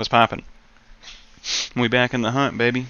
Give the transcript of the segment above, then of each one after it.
What's poppin'? We back in the hunt, baby.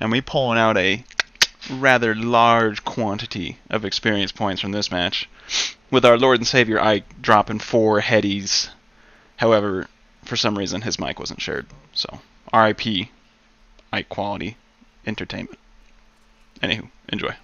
And we pulling out a rather large quantity of experience points from this match. With our Lord and Savior Ike dropping four headies. However, for some reason his mic wasn't shared. So, RIP Ike quality entertainment. Anywho, enjoy.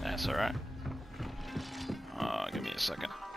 That's alright. A second.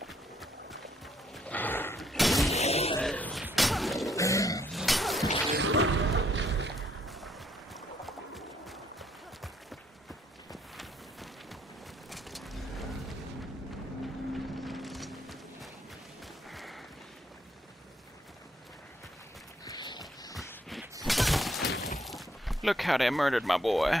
Look how they murdered my boy.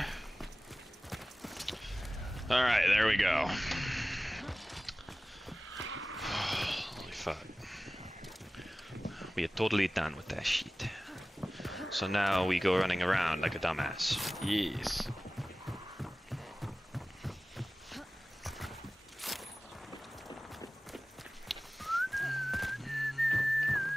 Alright, there we go. Holy fuck. We are totally done with that shit. So now we go running around like a dumbass. Yes.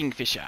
Kingfisher.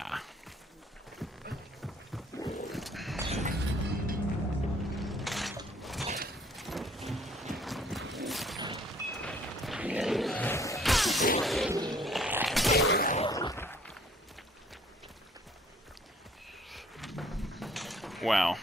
Wow.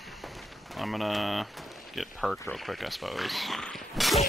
I'm gonna get perked real quick, I suppose.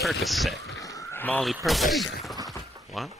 Perk is Percocet. Molly Percocet. What?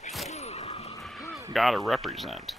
Gotta represent.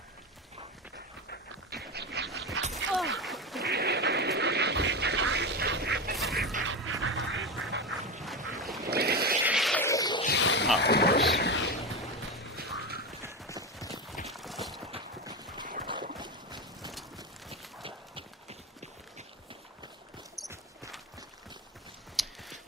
Ah, course.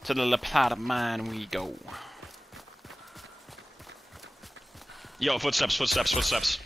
To the La Plata mine we go. Yo, footsteps, footsteps, footsteps.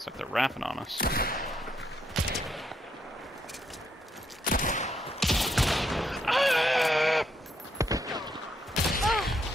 It's like they're rapping on us.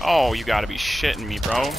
Oh, you gotta be shitting me, bro.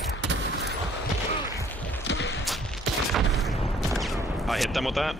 I hit them with that.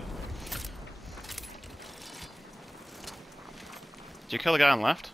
Did you kill the guy on left?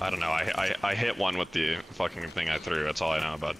I don't know. I, I I hit one with the fucking thing I threw. That's all I know about.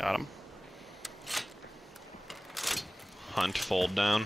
Got him. Hunt fold down.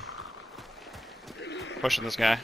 Pushing this guy.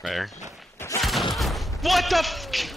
There. What the? F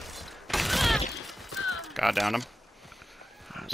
God down him.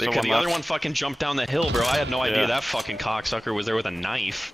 The Someone the other one fucking jumped down the hill, bro. I had no idea Yeah. that fucking cocksucker was there with a knife.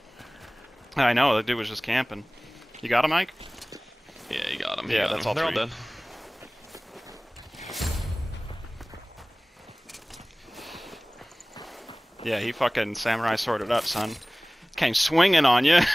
I know, that dude was just camping. You got him, Mike? Yeah, you got him. Yeah, got that's him. all They're all dead. Yeah, he fucking samurai sorted up, son. Came swinging on you.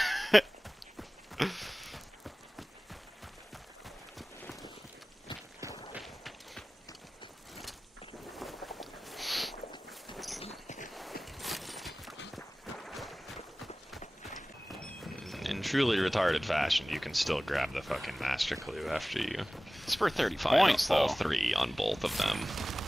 truly retarded fashion, you can still grab the fucking master clue after you. It's for 35 points, all though. three on both of them.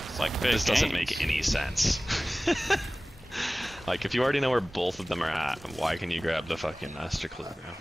It's like this games. doesn't make any sense. like, if you already know where both of them are at, why can you grab the fucking master clue now?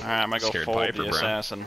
Alright, I'm gonna go full the assassin.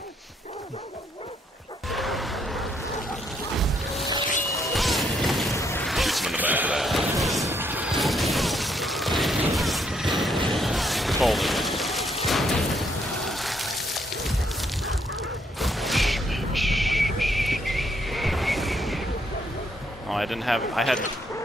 I didn't have. I had.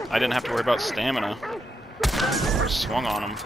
I didn't have to worry about stamina. I Swung on him.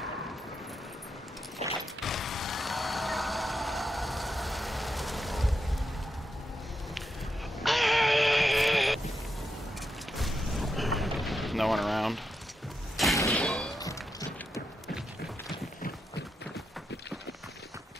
No one around.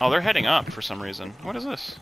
Oh, they're heading up for some reason. What is this?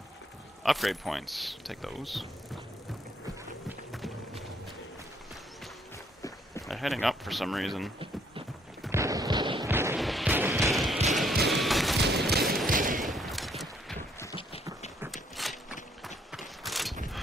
Upgrade points. Take those. They're heading up for some reason.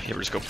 You ever just go?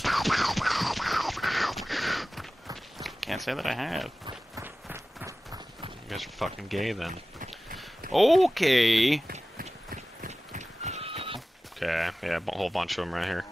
Can't say that I have. You guys are fucking gay then. Okay. Okay, yeah, a whole bunch of them right here.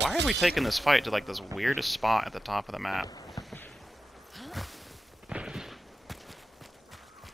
Why are we taking this fight to like this weirdest spot at the top of the map?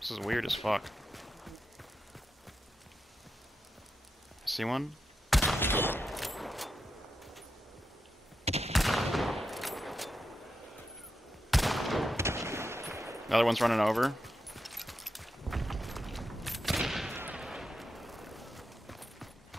This is weird as fuck. See one? Another one's running over.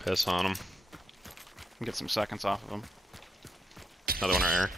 Piss on them. Get some seconds off of him. Another one right here.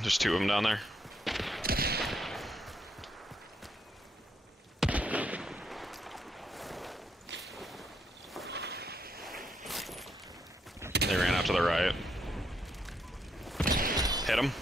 There's two of them down there. They ran out to the right. Hit him.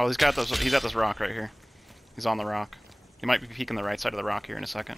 Oh, he's got this. He's at this rock right here. He's on the rock. He might be peeking the right side of the rock here in a second.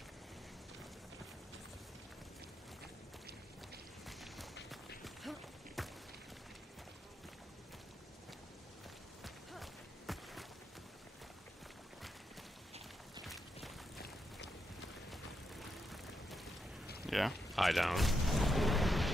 Yeah. I don't.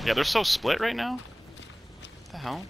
Yeah, they're so split right now. What the hell?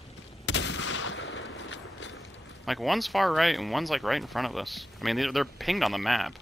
Like one's far right and one's like right in front of us. I mean, they're, they're pinged on the map.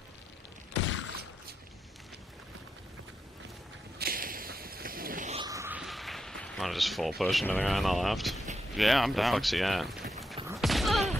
To just full push into the guy on the left? Yeah, I'm Where the down. fuck's he at?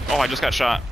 Oh, I just got shot.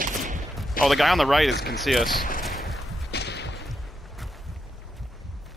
Oh, the guy on the right is can see us.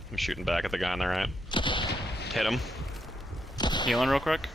I'm shooting back at the guy on the right. Hit him. Healing real quick.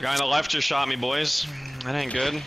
Guy on the left just shot me, boys. That ain't good. Hit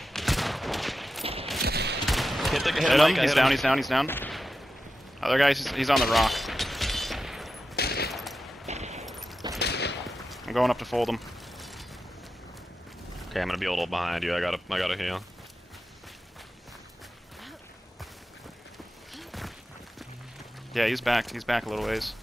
the hit, Hit him. him. Mike, He's hit down. him. He's down. He's down. Other guy, he's, he's on the rock. I'm going up to fold him. Okay, I'm gonna be a little behind you. I gotta, I gotta heal. Yeah, he's back. He's back a little ways.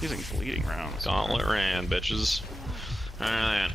Using bleeding rounds. Gauntlet ran, bitches. Alright.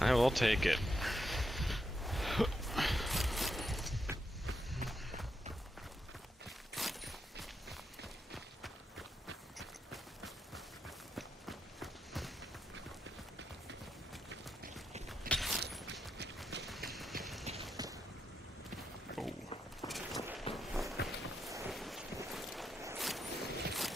I will take it. Oh.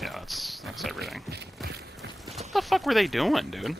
Yeah, that's that's everything. What the fuck were they doing, dude?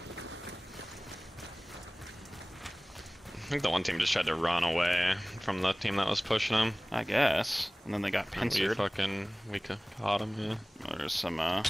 I think the one team just tried to run away from the team that was pushing them. I guess. And then they got And we fucking, we caught them, yeah. There's some, uh,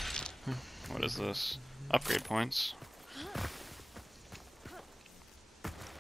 what is this? Upgrade points.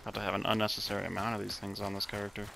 About to have an unnecessary amount of these things on this character.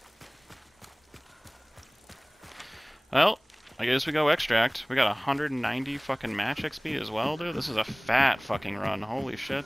Well, I guess we go extract. We got 190 fucking match XP as well, dude. This is a fat fucking run. Holy shit.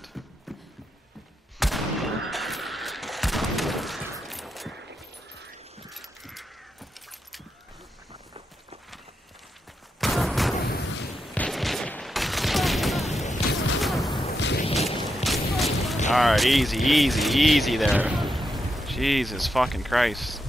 Alright, easy, easy, easy there. Jesus fucking Christ.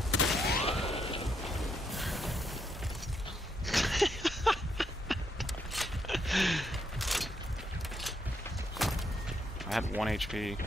I one HP.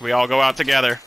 We all go out together.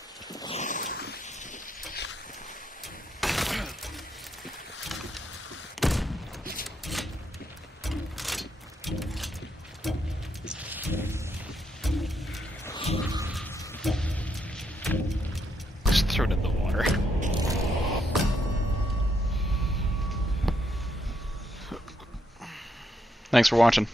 Thanks for watching.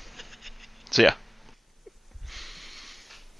See ya.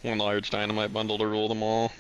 One large dynamite bundle to rule them all.